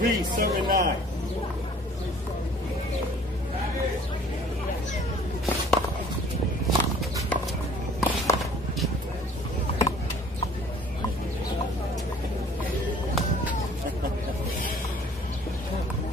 Three, seven, nine.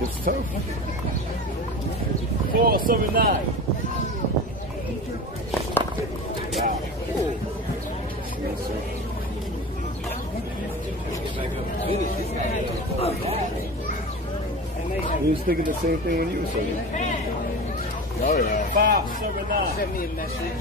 It's tough. Four, seven, nine. He was thinking the same thing when you were saying. Oh yeah. Nine. Send me a message.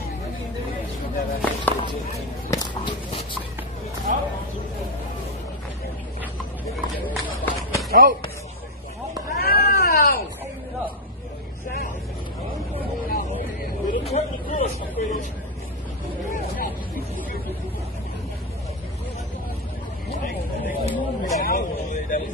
Out.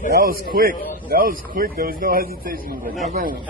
That was quick. That was quick. There was no hesitation. He was like, come on.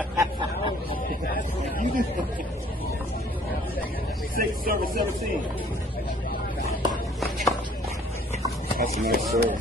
Six, seven, seventeen. That's a nice serve.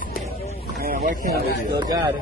Man, why can't I Still got it.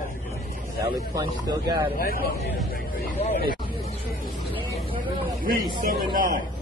Sally Punch still got it. Three, seven, nine.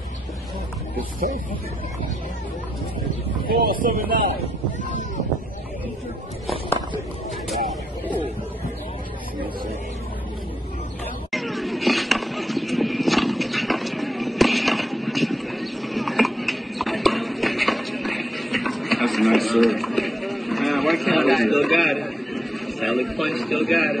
Man, why can't I Still got it. Sally Punch still got it.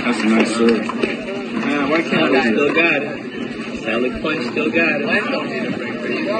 That's a nice serve. Man, why can't I Still got it. Sally Punch still got it.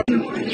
Serving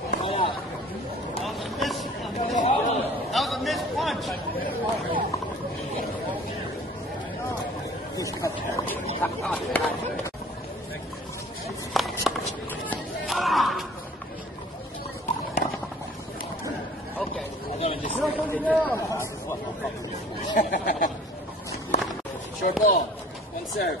Short ball. One serve.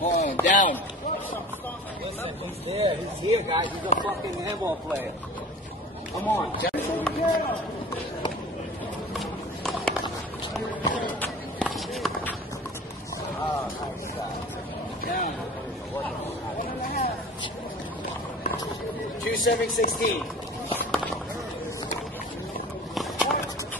Going down. Listen, he's there. He's here, guys. He's a fucking handball player. Come on. Ah, Two seven sixteen.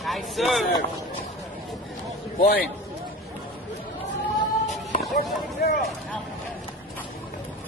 Nice serve. Point.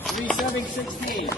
Three seven sixteen.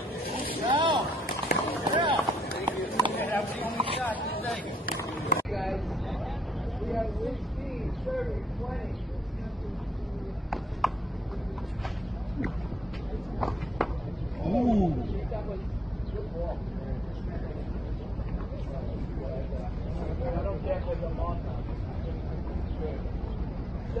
All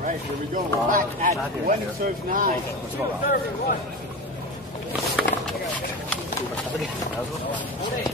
right, here we go. We're back at one serves nine.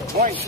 Point.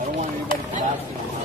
I don't want anybody blasting on my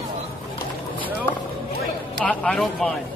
I, I don't mind.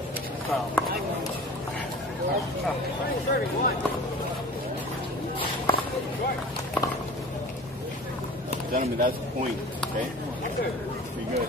Gentlemen, that's a point, okay? Be good.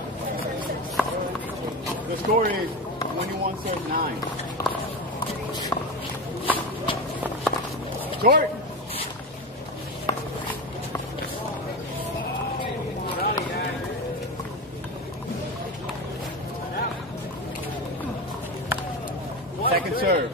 The score is 21 serve 9. Short! Second serve.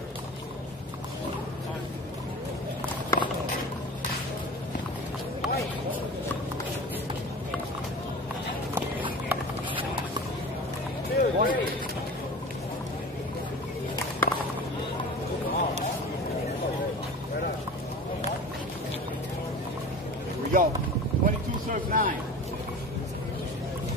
Here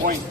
Point.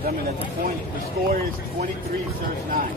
Gentlemen, that's a point. The score is 23 serves 9.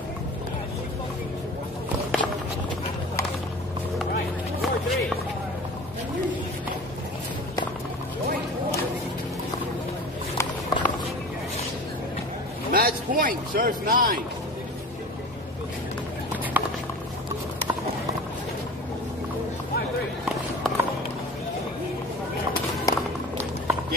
Match point, serves 9.